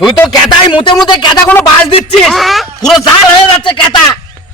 তুই তো কেতাই মুতে মুতে কেতা কোনো বাজ দিচ্ছিস পুরো জাল হয়ে যাচ্ছে কেতা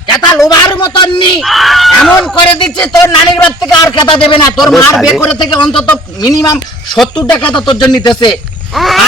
কেতা লোভার মতন নি। এমন করে দিচ্ছে তোর নানির বাড়ি থেকে আর কেতা দেবে না। তোর মার বে করে থেকে অন্তত মিনিমাম সত্তরটা কেতা তোর জন্য নিতেছে।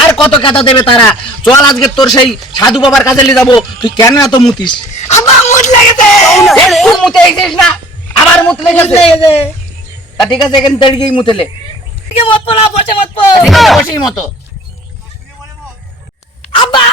আর কত কেতা দেবে তারা? চল আজকে তোর সেই সাধু বাবার কাছে নিয়ে যাব। তুই কেন এত মুতিস? আব্বা মুত লেগেছে! একটু মুতে এসেছিস না? আবার মুত লেগেছে? তা ঠিক আছে এখানে দাঁড়িয়েই মুতেলে ঠিক মত না বসে মত বসেই মতো।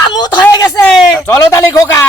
মামুত হয়ে গেছে। চলো তাহলে খোকা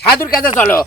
সাধুর কাছে চলো।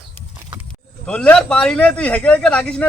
ধরলে আর পারি না তুই রাখিস না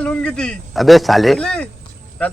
আবে সালে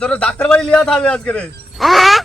তোর ডাক্তার বাড়ি লিয়া থাকবে আজকে রে। হ্যাঁ?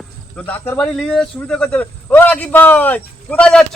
ডাক্তার বাড়ি সুবিধা করতে ও ভাই কোথায় যাচ্ছ?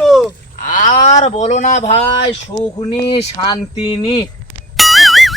আর বলো না ভাই সুখ নি শান্তি নি।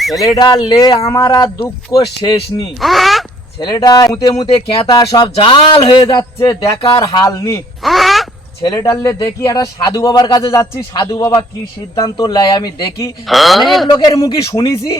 ছেলেটা লে আমার আর দুঃখ শেষ নি। হ্যাঁ? ছেলেটা মুতে মুতে কেঁতা সব জাল হয়ে যাচ্ছে দেখার হাল নি। হ্যাঁ? ছেলেটার লে দেখি একটা সাধু বাবার কাছে যাচ্ছি সাধু বাবা কি সিদ্ধান্ত নেয় আমি দেখি। অনেক লোকের মুখে শুনিছি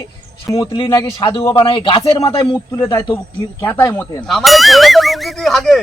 মুতলি নাকি সাধু বাবা নাকি গাছের মাথায় মুত তুলে দেয় তবু কি- কেঁতায় মতে না আমার ছেলেটা তো হাগে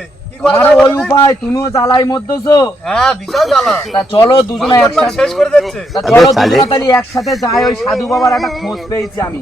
ওই উপায় তুমিও জ্বালাই মধ্যছো হ্যাঁ বিশাল জ্বালা। তা চলো দুজনে জীবন একসাথে শেষ করে দিচ্ছে। তা চলো দুজনে তাহলে একসাথে যাই ওই সাধু বাবার একটা খোঁজ পেয়েছি আমি।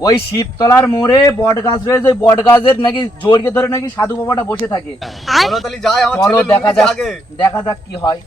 ওই শিবতলার মোড়ে বট গাছ রয়েছে ওই বট গাছের নাকি জোরকে ধরে নাকি সাধু বাবাটা বসে থাকে। চলো ছেলে দেখা যাক দেখা যাক কি হয়।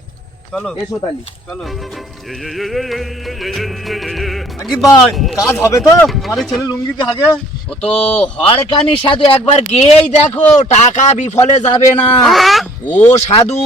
চলো এসো তালি চলো রাকিব ভাই কাজ হবে তো আমার ছেলে লুঙ্গিতি ও তো হরকানি সাধু একবার গিয়েই দেখো টাকা বিফলে যাবে না ও সাধু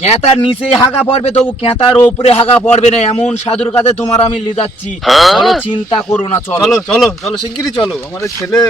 কেঁতার নিচেই হাগা পড়বে তবু কেঁতার ওপরে হাগা পড়বে না এমন সাধুর কাছে তোমার আমি লি যাচ্ছি চলো চিন্তা করো না চলো চলো চলো চলো শিগগিরই চলো আমার এই ছেলে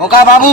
ওকা বাবু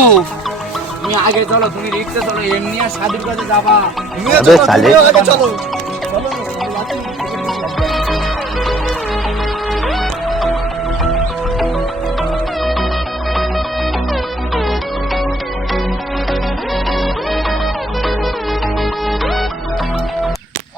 তুমি আগে চলো তুমি রিক্সে চলো এমনি আর সাধুর কাছে যাবা আবে চলো, চলো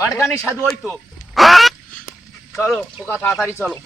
চলো সাধু ওই তো। চলো ওকা তাড়াতাড়ি চলো।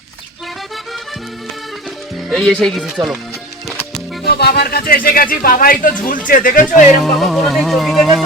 এই এসে গেছি চলো। তো বাবার কাছে এসে গেছি বাবাই তো ঝুলছে দেখেছ? এরকম বাবা কোনোদিন চোখে দেখেছ?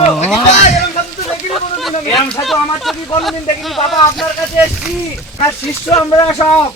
এরম সাধু আমার চোখে কোনোদিন দেখিনি। বাবা আপনার কাছে এসেছি। আর শিষ্য আমরা সব।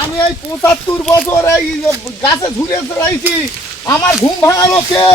আমি এই পঁচাত্তর বছর এই গাছে ঝুলে রয়েছি আমার ঘুম ভাঙালো কে?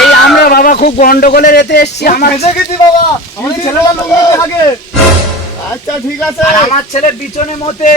এই আমরা বাবা খুব গন্ডগোলের এতে এসেছি। আমার গেছি বাবা আমার ছেলেটা লুঙ্গিতে থাকে। আচ্ছা ঠিক আছে। আমার ছেলে পিছনে মতে।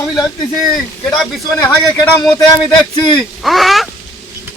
আমি লাগতেছি কেটা পিছনে হাগে কেটা মতে আমি দেখছি।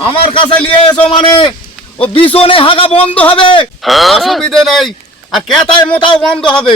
আমার কাছে নিয়ে এসো মানে ও বিছনে হাগা বন্ধ হবে। অসুবিধে নেই। আর কেতায় মোটাও বন্ধ হবে?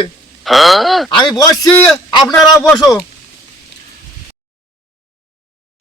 আমি বসছি আপনারা বসো।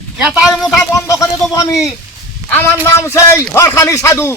কেতায় মোটা বন্ধ করে দেবো আমি? আমার নাম সেই হরখানি সাধু।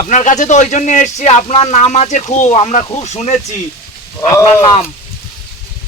আপনার কাছে তো ওই জন্য এসেছি আপনার নাম আছে খুব আমরা খুব শুনেছি আপনার নাম।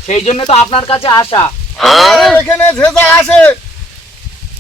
সেই জন্য তো আপনার কাছে আসা। আমাদের এখানে ঝেঁঝা আছে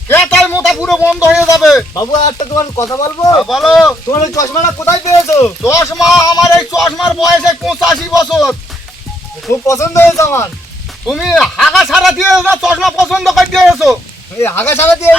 এটাই মোটা পুরো বন্ধ হয়ে যাবে। বাবু একটা তোমার কথা বলব? হ্যাঁ, বলো। তোমার ওই চশমাটা কোথায় পেয়েছ? চশমা আমার এই চশমার বয়সে পঁচাশি বছর। খুব পছন্দ হয়েছে আমার। তুমি হাগা দিয়ে চশমা পছন্দ করে দিয়েছ হাগা দিয়ে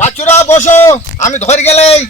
বাচ্চুরা বসো। আমি ধরে গেলেই।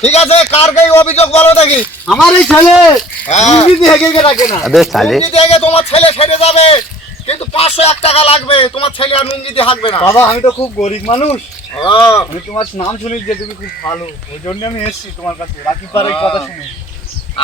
ঠিক আছে কার কে অভিযোগ বলো দেখি। আমার এই ছেলে হ্যাঁ। তোমার ছেলে ছেড়ে যাবে। কিন্তু পাঁচশো এক টাকা লাগবে তোমার ছেলে আর লুঙ্গি দিয়ে হাঁকবে না। বাবা আমি তো খুব গরিব মানুষ। আমি তোমার নাম শুনি যে তুমি খুব ভালো। ওই জন্য আমি এসেছি তোমার কাছে। রাকিব পারে কথা শুনে।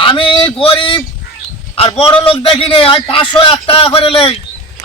আমি গরিব আর বড় লোক দেখিনি আমি পাঁচশো এক টাকা করে নেই।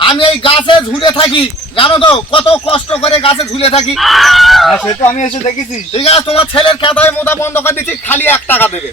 আমি এই গাছে ঝুলে থাকি জানো তো কত কষ্ট করে গাছে ঝুলে থাকি। হ্যাঁ সে তো আমি এসে দেখেছি। ঠিক আছে তোমার ছেলের খেতায় মোটা বন্ধ করে দিচ্ছি খালি এক টাকা দেবে।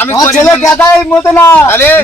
আমি ছেলে মানুষ। মতো না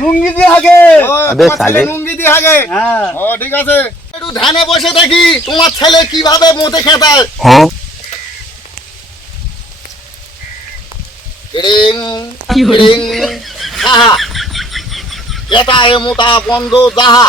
লুঙ্গি দিয়ে হাগে। ও, আবে তোমার ছেলে লুঙ্গি দিয়ে আগে হ্যাঁ। ও ঠিক আছে। একটু ধ্যানে বসে দেখি তোমার ছেলে কীভাবে মোতে খেতায় हाँ রিং রিং হাহা খেতায় মোটা বন্ধ যাহা।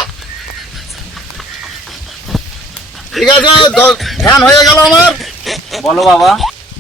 ঠিক আছে ধ্যান হয়ে গেল আমার। বলো বাবা।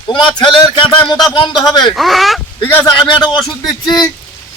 তোমার ছেলের কেতায় মোটা বন্ধ হবে। ঠিক আছে আমি একটা ওষুধ দিচ্ছি।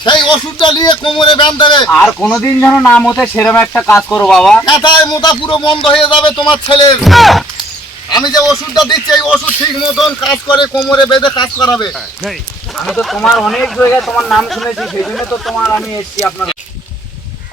সেই ওষুধটা নিয়ে কোমরে ব্যায়াম দেবে। আর কোনোদিন যেন না মতে সেরকম একটা কাজ করো বাবা। কেতায় মোটা পুরো বন্ধ হয়ে যাবে তোমার ছেলের। আমি যে ওষুধটা দিচ্ছি এই ওষুধ ঠিক মতন কাজ করে কোমরে বেঁধে কাজ করাবে। আমি তো তোমার অনেক জায়গায় তোমার নাম শুনেছি সেই জন্য তো তোমার আমি এসেছি আপনার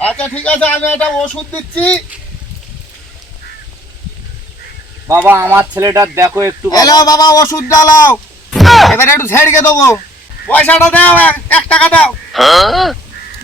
আচ্ছা ঠিক আছে আমি একটা ওষুধ দিচ্ছি। বাবা আমার ছেলেটা দেখো একটু। এলাও বাবা ওষুধ ডালাও এবারে একটু ঝেড়কে দেবো। পয়সাটা দাও এক- টাকা দাও।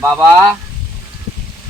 বাবা।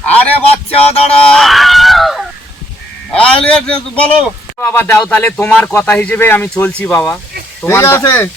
আরে বাচ্চা দাঁড়া। আরে বলো। বাবা দাও তাহলে তোমার কথা হিসেবে আমি চলছি বাবা। তোমার আছে।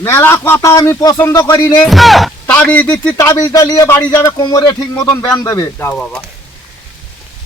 মেলা কথা আমি পছন্দ করি নে। তাবিজ দিচ্ছি তাবিজটা নিয়ে বাড়ি যাবে কোমরে ঠিক মতন ব্যান দেবে। দাও বাবা।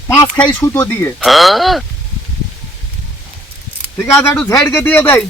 পাঁচ খাই সুতো দিয়ে। ঠিক আছে একটু ঝেড়কে দিয়ে দেই।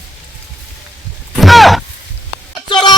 চলো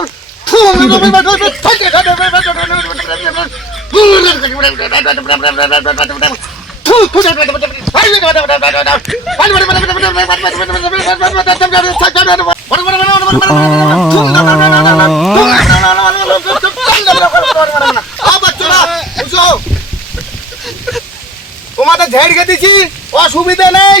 ঝেড়কে দিছি অসুবিধা নেই।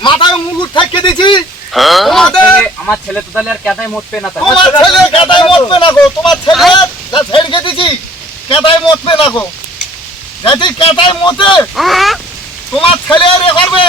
মাথায় মুকুট থাকিয়ে দিছি আমার ছেলে- তো তাহলে আর কেতাই মরবে না তোমার ছেলে কেদায় মতবে না গো। তোমার ছেলে যা ঝেড়কে দিছি কেদায় মতবে না গো। যদি কেদায় মতে তোমার ছেলে রে করবে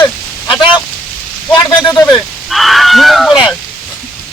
একটা পট বেঁধে দেবে।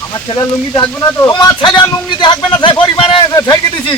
আমার ছেলে লুঙ্গি থাকবে না তো। তোমার ছেলে আর লুঙ্গি থাকবে না সেই পরিমাণে ঝেড়কে দিছি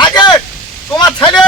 হাগে। তোমার বেঁধে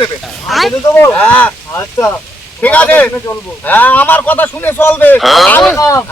দেবে। বেঁধে হ্যাঁ আচ্ছা। ঠিক আছে। হ্যাঁ আমার কথা শুনে চলবে।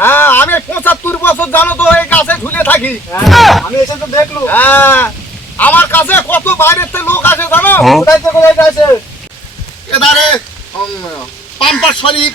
হ্যাঁ। আমি পঁচাত্তর বছর জানো তো এই গাছে ঝুলে থাকি। আমি এসে তো দেখলু হ্যাঁ আমার কাছে কত বাইরের থেকে লোক আসে জানো? কোথায় কোথায় আছে? এদারে পাম্পার শরীফ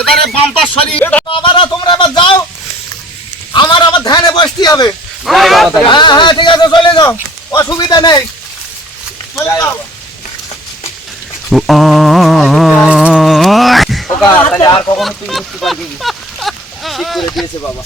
এদারে পাম্পার শরীফ বাবারা তোমরা এবার যাও। আমার আবার ধ্যানে বসতে হবে। হ্যাঁ হ্যাঁ ঠিক আছে চলে যাও। অসুবিধা নেই। চলে যাও। আর কখনো তুই বুঝতে পারবি ঠিক করে দিয়েছে বাবা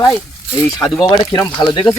ভাই এই সাধু বাবাটা কিরম ভালো দেখেছ?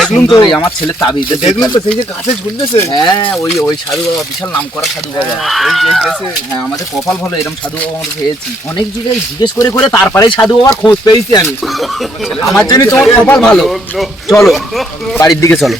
দেখলুম তো আমার ছেলে তাবিজ দেখলুম তো সেই যে গাছে ঝুলতেছে হ্যাঁ ওই ওই সাধু বাবা বিশাল নাম করা সাধু বাবা। হ্যাঁ আমাদের কপাল ভালো এরকম সাধু বাবা আমরা পেয়েছি। অনেক জায়গায় জিজ্ঞেস করে করে তারপরে সাধু বাবার খোঁজ পেয়েছি আমি। আমার জন্য তোমার কপাল ভালো। চলো বাড়ির দিকে চলো।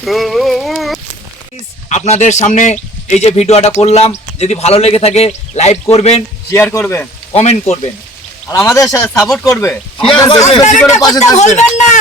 আপনাদের সামনে এই যে ভিডিওটা করলাম যদি ভালো লেগে থাকে লাইক করবেন শেয়ার করবেন কমেন্ট করবেন। আর আমাদের সাপোর্ট করবে। না।